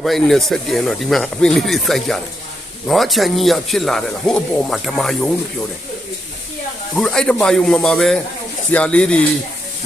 အပိုင်းနဲ့ဆက်တင်တော့ဒီမှာအပင်လေးတွေစိုက်ကြတယ်။ငါးချန်ကြီးရဖြစ်လာတယ်လားဟိုအပေါ်မှာဓမာယုံလို့ပြောတယ်။အခုအဲ့ဓမာယုံမှာမှာပဲဆရာလေးတွေ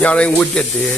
ညာတိုင်းဝတ်တက်တယ်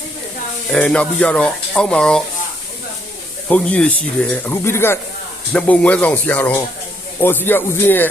။အဲနောက်ပြီးကြတော့အောက်မှာတော့ဘုန်းကြီးတွေရှိတယ်။အခုပြီးတကနှစ်ပုံဝဲဆောင်ဆရာတော်အော်စီယာဦးစင်းရဲ့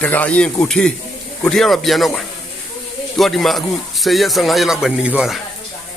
တကာရင်ကိုထေးကိုထေးကတော့ပြန်တော့မှာ။သူကဒီမှာအခု10ရက်15ရက်လောက်ပဲနေသွားတာ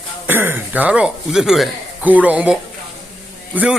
။ဒါကတော့ဦးစင်းတို့ရဲ့ကိုတော်ပေါ့။ ဦးစင်း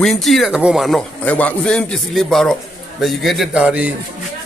ဝင်ကြည့်တဲ့သဘောမှာနော်အဲပါဦးစင်းပစ္စည်းလေးပါတော့မရေခဲတက်တာတွေ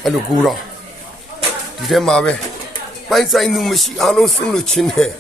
အဲ့လိုကူတော့ဒီထဲမှာပဲပိုင်ဆိုင်သူမရှိအားလုံးစွန့်လို့ချင်းတဲ့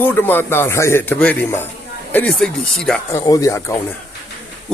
ဥဒ္ဓမတာရရဲ့တပည့်တွေမှာအဲ့ဒီစိတ်တွေရှိတာအံ့ဩစရာကောင်းတယ်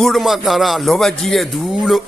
ဥဒ္ဓမတာရလောဘကြီးတဲ့သူလို့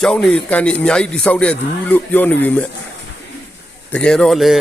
ကျောင်းနေကန်နေအများကြီးတိဆောက်တဲ့သူလို့ပြောနေပြီမဲ့တကယ်တော့လေ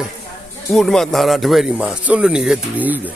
ဥဒ္ဓမတာရတပည့်တွေမှာစွန့်လွတ်နေတဲ့သူတွေကြီးပဲ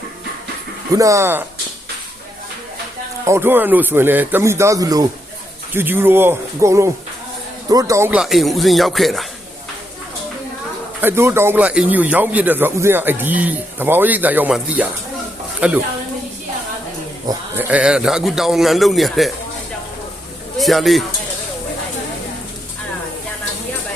ခုနက အောင်ထုံးရတို့ဆိုရင်လည်းတမိသားစုလုံးကျူကျူရောအကုန်လုံးတို့တောင်းကလာအိမ်ကိုဦးစင်းရောက်ခဲ့တာအဲတို့တောင်းကလာအိမ်ကြီးကိုရောင်းပြတဲ့ဆိုတော့ဦးစင်းကအဲ့ဒီတဘာဝရိတ်တာရောက်မှသိရတာအဲ့လိုဟောအဲအဲဒါအခုတောင်းငံလုံနေရတဲ့ဆရာလေး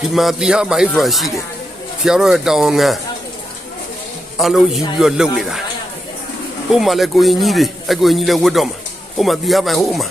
ဒီမှာတရားပိုင်းဆိုတာရှိတယ်ဆရာတော်ရဲ့တောင်းငံအလုံးယူပြီးတော့လုံနေတာ ဟိုမှာလည်းကိုရင်ကြီးတွေအကိုရင်ကြီးလည်းဝတ်တော့မှာဟိုမှာတရားပိုင်ဟိုမှာ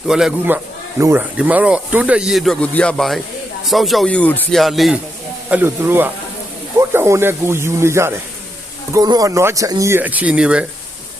သူကလည်းအခုမှနိုးတာဒီမှာတော့တိုးတက်ရေးအတွက်ကိုတရားပိုင်စောင့်ရှောက်ရေးကိုဆရာလေးအဲ့လိုသူတို့ကကိုတောင်းနဲ့ကိုယူနေကြတယ်အကုန်လုံးကနွားချန်ကြီးရဲ့အခြေအနေပဲ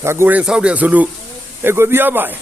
ဒါကိုရင်စောက်တယ်ဆိုလို့အဲကိုတရားပိုင်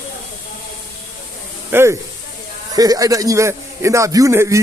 ဟေးဟေးအဲ့ဒါကြီးပဲအင်တာဗျူးနေပြီ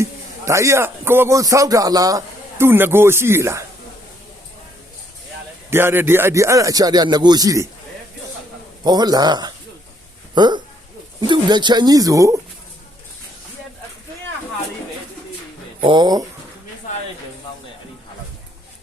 ဒါကြီးကကိုကိုစောက်တာလားသူ့ငကိုရှိလား ဒီအရဒီအဒီအချာတဲ့ငကိုရှိတယ်ဟောလားဟမ်ဒီလက်ချန်ကြီးဆိုအင်းကဟာလေးပဲဒီလေးလေးပဲဩမင်းစားတဲ့ဂျုံကောင်းနဲ့အဲ့ဒီထားလိုက်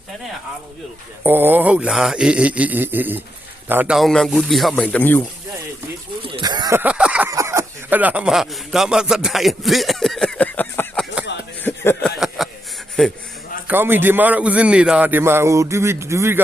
တန်းတဲ့အားလုံးပြုတ်လို့ပြန်ဩဟုတ်လားအေးအေးအေးအေးအေးအေးဒါတောင်းငံကူတီဟပိုင်တစ်မျိုးကြရဲ့ဒီကိုးနေအဲ့ဒါမှဒါမှစတိုင်သိကောင်းပြီဒီမှာတော့ဦးစင်းနေတာဒီမှာဟို TV TV က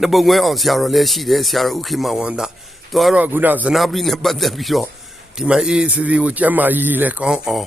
နပုံဝဲအောင်ဆရာတော်လည်းရှိတယ်ဆရာတော်ဥခိမဝန္တာသူကတော့ခုနဇနာပရိနဲ့ပတ်သက်ပြီးတော့ဒီမှာအေးစီစီကိုကျမ်းမာကြီးလည်းကောင်းအောင်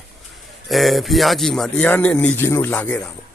အဲဖះကြီးမှာတရားနဲ့နေခြင်းလို့လာခဲ့တာပေါ့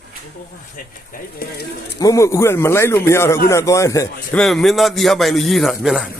မမအခုကမလိုက်လို့မရတော့ခုနသွားရတယ်ဒါပေမဲ့မင်းသားတီးဟပိုင်လို့ရေးတာမြင်လားအဲ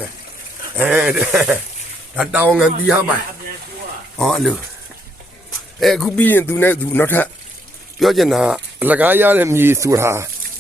ဒါတောင်းငံတီးဟပိုင်ဟောအဲ့လိုအဲအခုပြီးရင်သူနဲ့သူနောက်ထပ်ပြောချင်တာအလကားရတဲ့မြေဆိုတာ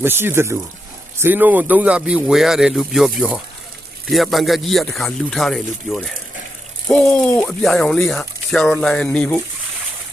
မရှိသလို ဈေးနှုန်းကိုသုံးစားပြီးဝယ်ရတယ်လို့ပြောပြောဒီကပန်ကတ်ကြီးကတခါလူထားတယ်လို့ပြောတယ်ဟိုးအပြာရောင်လေးဟာဆရာတော်လိုင်းနေဖို့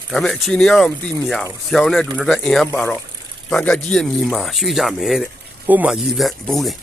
ဒါပေမဲ့အချိန်ကြီးကတော့မသိမြရဘူးဆရာတော်နဲ့အတူနောက်ထပ်အင်အားပါတော့ပန်ကတ်ကြီးရဲ့မြေမှာရွှေ့ကြမယ်တဲ့ဟိုမှာရည်သက်ဘုံးတယ်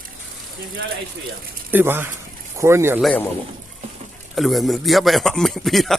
ပြင်ပြလိုက်အဲ့ချွေရအေးပါခေါ်နေရလိုက်ရမှာပေါ့အဲ့လိုပဲမင်းတရားပိုင်မှာမင်းပြီးတာ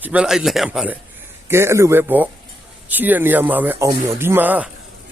ဒီမှာအဲ့လိုက်ရမှာလေကဲအဲ့လိုပဲပေါ့ရှိတဲ့နေရာမှာပဲအောင်မြော်ဒီမှာ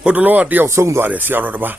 ဟိုတလောကတယောက်ဆုံးသွားတယ်ဆရာတော်တစ်ပါး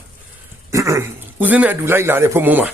ဦးစင်းနဲ့အတူလိုက်လာတဲ့ဖုံမုံမှာ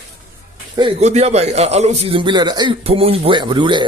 ဟေးကိုတရားပိုင်အအလုံးစီစဉ်ပြလိုက်တဲ့အဲ့ဖုံမုံကြီးဘွဲကဘယ်လိုလဲ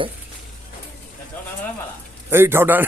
တော့နာမလားမလားအဲ့ထောက်တန်း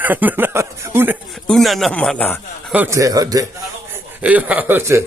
ဦးဦးနန္ဒမလာဟုတ်တယ်ဟုတ်တယ်အေးပါဟုတ်တယ်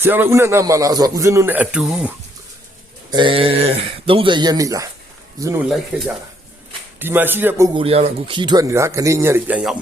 ဆရာတော်ဦးနန္ဒမလာဆိုတော့ဦးစင်းတို့နဲ့အတူအဲ30ရက်နေ့လားဦးစင်းတို့လိုက်ခဲ့ကြတာဒီမှာရှိတဲ့ပုံကိုယ်တွေကတော့အခုခီးထွက်နေတာခလေးညက်တွေပြန်ရောက်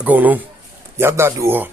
အကုန်လုံးရတတူဟော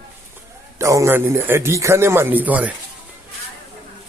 တောင်းငံနေနဲ့အဲဒီခန်းထဲမှာနေသွားတယ်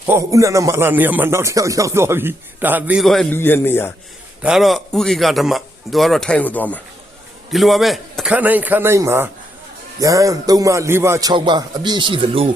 ဟောဦးနန္ဒမလာနေရာမှာနောက်တစ်ယောက်ရောက်သွားပြီဒါသေးသွားတဲ့လူရဲ့နေရာဒါကတော့ဥဧကဓမ္မသူကတော့ထိုင်းကိုသွားမှာဒီလိုပါပဲအခန်းတိုင်းခန်းတိုင်းမှာရဟန်း၃ပါး၄ပါး၆ပါးအပြည့်ရှိသလို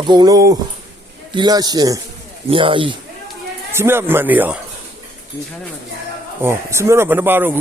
အကုန်လုံးဒီလရှင်အများကြီးစမြတ်မှန်နေအောင်ဒီခါနဲ့မှဒီဩစမြတ်တော့ဘယ်နှပါတော့ခု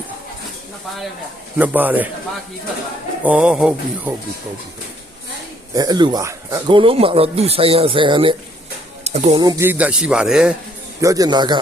နှစ်ပါးရဲ့ဗျနှစ်ပါတယ်နှစ်ပါးခီးထွက်သွားဩဟုတ်ပြီဟုတ်ပြီဟုတ်ပြီအဲအဲ့လိုပါအကုန်လုံးမှာတော့သူ့ဆိုင်ရဆိုင်ရနဲ့ အကုန်လုံးပြိတ္တရှိပါတယ်ပြောချင်တာက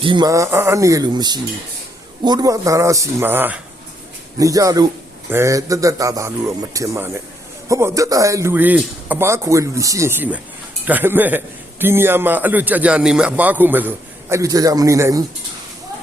ဒီမှာအာအနေလို့မရှိဘူးဥဒ္ဓမသာရစီမှာနေကြတို့အဲတက်တက်တာတာလို့တော့မထင်ပါနဲ့ဟုတ်ပါတက်တာရဲ့လူတွေအပားခွေလူတွေရှိရင်ရှိမယ်ဒါပေမဲ့ဒီနေရာမှာအဲ့လိုကြကြနေမယ်အပားခွေမယ်ဆိုအဲ့လိုကြကြမနေနိုင်ဘူး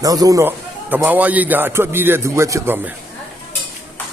နောက်ဆုံးတော့တဘာဝရိတ်တာအထွက်ပြေးတဲ့သူပဲဖြစ်သွားမယ်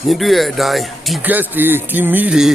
မြင်တွေ့ရဲ့အတိုင်းဒီ gas တွေဒီမီးတွေ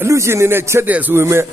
အလူရှင်နေနဲ့ချက်တယ်ဆိုပေမဲ့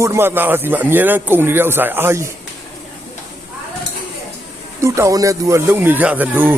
ဥဒ္ဓမသာစီမှာအမြဲတမ်းကုန်နေတဲ့ဥစ္စာအားကြီးသူ့တောင်းနဲ့သူကလုံနေကြသလို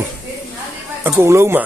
အကုန်လုံးမှာ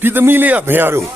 ဒီသမီးလေးကဘယ်ရတော့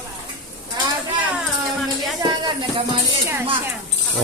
ဩ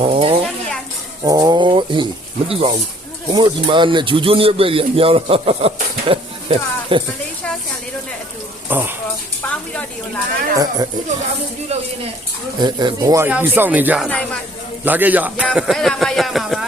ဩအေးမသိပါဘူးဘုံမတို့ဒီမှာနဲ့ဂျိုဂျိုနေပဲရအများလားမလေးရှားဆရာလေးတို့နဲ့အတူပေါင်းပြီးတော့ဒီကိုလာလိုက်တာကုသိုလ်ကောင်းမှုပြုလုပ်ရင်းနဲ့အဲအဲဘဝကြီးစောင့်နေကြတာ လာခဲ့ကြရပဲလာမရမှာပါ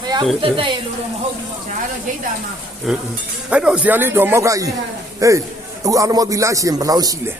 ဘုရားဘုတက်တဲ့ရေလို့တော့မဟုတ်ဘူးဒါကတော့ဂိတ်တာမှာအဲ့တော့ဆရာလေးတော်မောက်ကကြီးဟေးအခုအာလမသီလရှင်ဘယ်လောက်ရှိလဲ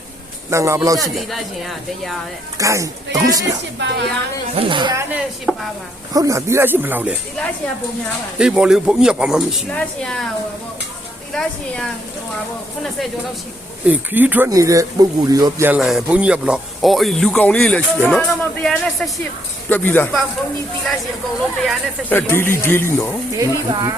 တန်ငါဘယ်လောက်ရှိလဲဒီလာရှင်ကတရားတဲ့ကဲအခုရှိလားရှစ်ပါးတရားနဲ့တရားနဲ့ရှစ်ပါးပါဟုတ်လားသီလရှင်ဘယ်လောက်လဲဒီလာရှင်ကပုံများပါအေးဘောလေးဘုန်းကြီးကဘာမှမရှိဒီလာရှင်ကဟိုပေါ့ဒီလာရှင်ကဟိုပါပေါ့80ကျော်လောက်ရှိ အေးခီးထွက်နေတဲ့ပုံကူတွေရောပြန်လာရင်ဘုန်းကြီးကဘယ်လောက်အော်အေးလူကောင်လေးလည်းရှိရနော် တော့မတရားနဲ့ဆက်ရှိ တွက်ပြီးသား ပါဘုံကြီးဒီလာရှင်အကုန်လုံးတရားနဲ့ဆက်ရှိ အဲဒေးလီဒေးလီနော် ဒေးလီပါ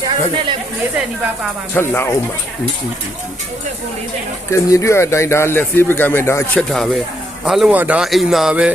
ကျားနဲ့လည်း40နီးပါးပါပါမယ် ဆက်လာအောင်ပါอืมอืม ဘုန်းနဲ့ကို40လောက် ကဲမြင်တွေ့တဲ့အတိုင်းဒါလက်ဆေးပကံမဲ့ဒါအချက်တာပဲအားလုံးကဒါအိမ်သာပဲ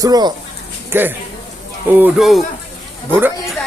ဆိုတော့ကဲဟိုတို့ဘုရား ရိတ်တာ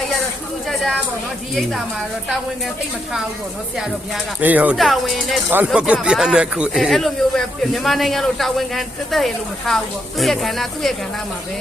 ကြီးကတော့ထူးထူးခြားခြားပေါ့နော်ဒီရိတ်တာမှာတော့တာဝန်ခံသိမထားဘူးပေါ့နော်ဆရာတော်ဘုရားကအေးဟုတ်တယ်တာဝန်နဲ့အားလုံးကိုတရားနဲ့ကိုအေးအဲ့လိုမျိုးပဲမြန်မာနိုင်ငံလိုတာဝန်ခံတက်တက်ရလို့မထားဘူးပေါ့သူ့ရဲ့ခန္ဓာသူ့ရဲ့ခန္ဓာမှာပဲ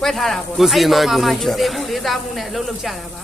ကွဲထားတာပေါ့ကိုယ်စီနာကိုယ်လုပ်ကြယူသေးမှုလေးစားမှုနဲ့အလုပ်လုပ်ကြတာပါ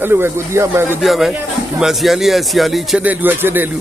အဲ့လိုပဲကိုတရားမှန်ကိုတရားပဲဒီမှာဆရာလေးရဲ့ဆရာလေးချက်တဲ့လူကချက်တဲ့လူ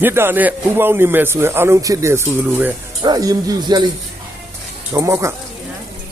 မေတ္တာနဲ့ပူပေါင်းနေမယ်ဆိုရင်အားလုံးဖြစ်တယ်ဆိုသလိုပဲအဲ့ဒါအရင်ကြည့်ဆရာလေးတော့မောက်က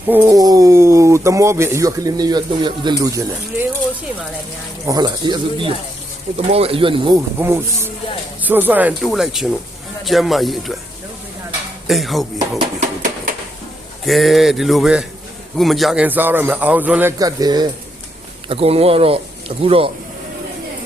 ဟိုတမောပင်အရွက်ကလေးနဲ့ရွက်သုံးရွက်ဥဒလိုချင်တယ်လူလေးဟိုရှေ့မှာလည်းအများကြီးဟုတ်လားအေးအဲ့ဆိုပြီးဟိုတမောပဲအရွက်နေမဟုတ်ဘူးဘုံဘုံစွန်းစွန်းတိုးလိုက်ခြင်းလို့ကျမ်းမာရေးအတွက်အေးဟုတ်ပြီဟုတ်ပြီဟုတ်ပြီကဲဒီလိုပဲအခုမကြခင်စားရမယ်အောင်စွန်းလည်းကတ်တယ်အကုန်လုံးကတော့အခုတော့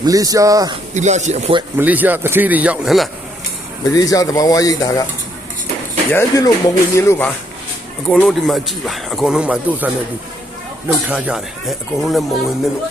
မလေးရှားတိလရှင်အဖွဲ့မလေးရှားတတိတွေရောက်နေလားမလေးရှားတဘာဝရိတ်တာကရမ်းပြလို့မဝင်ရင်လို့ပါ အကုန်လုံးဒီမှာကြည်ပါအကုန်လုံးမှာတို့ဆန်နေပြီလှုပ်ထားကြတယ်အဲအကုန်လုံးလည်းမဝင်နေလို့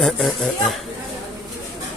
အဲအဲအဲအဲ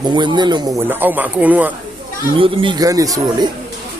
မဝင်နဲ့လို့မဝင်တော့အောက်မှာအကုန်လုံးကမျိုးသမီးခန်းနေဆိုတော့လေ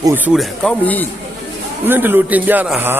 ဟိုဆိုးတယ်ကောင်းပြီနင်းတလို့တင်ပြတာဟာ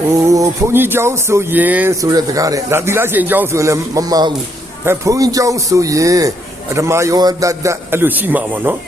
ဟိုဘုန်းကြီးเจ้าဆိုရင်ဆိုတဲ့တကားတဲ့ဒါသီလရှင်เจ้าဆိုရင်လည်းမမဘူးအဲဘုန်းကြီးเจ้าဆိုရင်အဓမ္မယောတတ်တတ်အဲ့လိုရှိမှာပေါ့နော်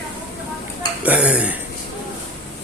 အဲ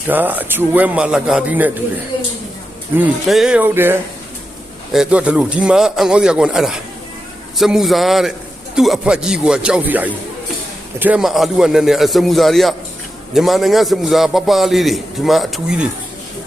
ဒါအချူဝဲမာလကာတိနဲ့တူတယ်ဟင်းအေးဟုတ်တယ်အဲတော့တလူဒီမှာအငေါစရာကောအဲ့ဒါစမူစာတဲ့သူ့အဖက်ကြီးကကြောက်စရာကြီးအထက်မှာအာလူကနဲ့နဲ့စမူစာတွေကမြန်မာနိုင်ငံစမူစာပပလေးတွေဒီမှာအထူးကြီးတွေ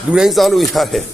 လူတိုင်းစားလို့ရတယ်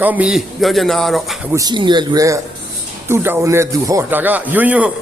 ကောင်းပြီပြောချင်တာကတော့အခုရှိနေတဲ့လူတိုင်းကသူ့တောင်းနဲ့သူဟောဒါကယွန်းယွန်း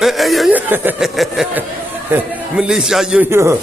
အဲအဲယွန်းယွန်းမလေးရှားယွန်းယွန်း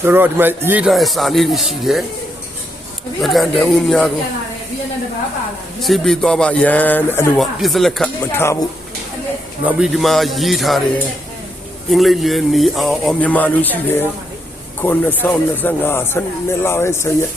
ဆိုတော့ဒီမှာရေးထားတဲ့စာလေးတွေရှိတယ်မကန်တဲ့ဦးများကိုဗီယက်နမ်တဘာပါလာစီပီတော့ပါရန်တဲ့အဲ့လိုပေါ့ပြစ်စလက်ခတ်မထားဘူးနောက်ပြီးဒီမှာရေးထားတယ်အင်္ဂလိပ်လိုနေအောင်အော်မြန်မာလိုရှိတယ်ခုနှစ်ဆောင်25ဆယ်နှစ်လပဲဆယ်ရက်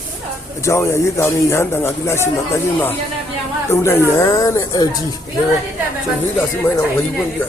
အကြောင်းရရေးတာရင်းရဟန်းတန်ကဒီလားရှိမှတကြီးမှာတုံးတန်ရန်တဲ့အဲ့ကြီးလေကျွန်တော်ရေးတာစီမိုင်းတော့ဝေခွင့်ပြ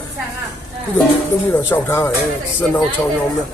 ခုတော့တုံးပြီးတော့ရှောက်ထားရတယ်စနောင်းချောင်းချောင်းများ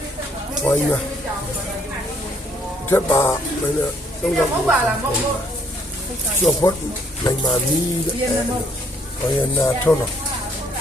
ဝိုင်းများ ထက်ပါမင်းတို့တုံးတော့ဟုတ်ပါလားမဟုတ်ဘူးကျော်ဖို့နိုင်မာမီတဲ့ဟောရနာထောနော်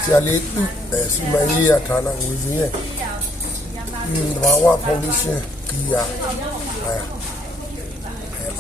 ဆရာလေးသူအဲစီမံရေးရဌာနငွေစင်းရဲ့အင်းဘာဝဖောင်ဒေးရှင်းကြီးရအဲ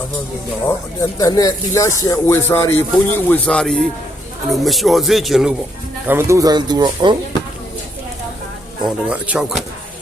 အဘဘတော့တန်တဲ့ဒီလားရှင်အဝေစားတွေဘုန်းကြီးအဝေစားတွေအဲ့လိုမလျှော်စေချင်လို့ပေါ့ဒါမှမဟုတ်စားသူတော့ဟမ်ဟောတော့အချောက်ခါ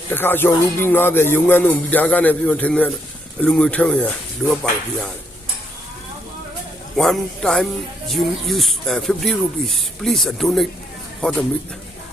တခါလျှော်ရူပြီး90ရုံငန်းတို့မီတာကနေပြောထင်းတဲ့ အလူငွေထည့်ဝင်ရလိုအပ်ပါပြရတယ် one time you use uh, 50 rupees please uh, donate for the meat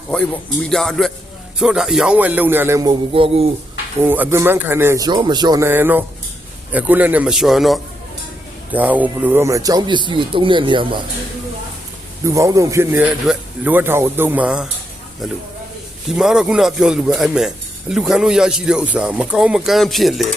ဟောဒီမီတာအတွက်ဆိုတာအယောင်းဝယ်လုံနေလည်းမဟုတ်ဘူးကိုကူဟိုအပင်မခံနေရောမလျှော်နိုင်ရင်တော့အဲကိုလည်းနဲ့မလျှော်ရင်တော့ဒါဟိုဘယ်လိုတော့မလဲចောင်းပစ္စည်းကိုတုံးတဲ့နေရာမှာလူပေါင်းစုံဖြစ်နေတဲ့အတွက်လိုအပ်တာကိုတုံးမှာအဲ့လိုဒီမှာတော့ခုနပြောသလိုပဲအဲ့မဲ့လူခံလို့ရရှိတဲ့ဥစ္စာမကောင်းမကန်းဖြစ်လေ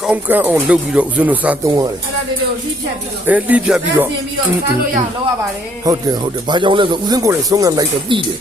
ကောင်းကန်းအောင်လုပ်ပြီးတော့ဥစဉ်တို့စားသုံးရတယ်အဲ့ဒါလေးတွေကိုထိဖြတ်ပြီးတော့အဲတိဖြတ်ပြီးတော့ပြင်ပြီးတော့စားလို့ရအောင်လုပ်ရပါတယ်ဟုတ်တယ်ဟုတ်တယ်ဘာကြောင့်လဲဆိုဦးစင်းကိုယ်လည်းဆုံးခံလိုက်တော့ပြီးတယ်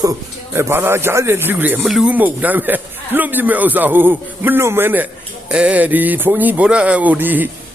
ဟုတ်အဲဘာသာကြားတယ်လူတယ်မလူမဟုတ်ဒါပေမဲ့လွတ်ပြမဲ့ဥစ္စာဟိုမလွတ်မဲနဲ့အဲဒီဘုန်းကြီးဗုဒ္ဓဟိုဒီ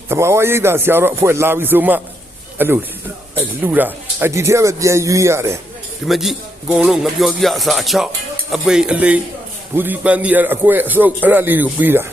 သဘာဝရိပ်သာဆရာတော်အဖွဲ့လာပြီဆိုမှအဲ့လိုအဲလူတာအဲဒီထက်ပဲပြန်ယူရတယ်ဒီမကြီးအကုန်လုံးငပြောသီးရအစာအချောက်အပိန်အလိန်ဘူဒီပန်းဒီအကွဲအစုပ်အဲ့ဒါလေးတွေကိုပြီးတာ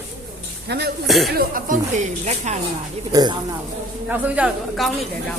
ဒါပေမဲ့အဲ့လိုအပုတ်တွေလက်ခံလာဒီလိုတောင်းတာပေါ့နောက်ဆုံးကျတော့အကောင်းနေတယ်ကြော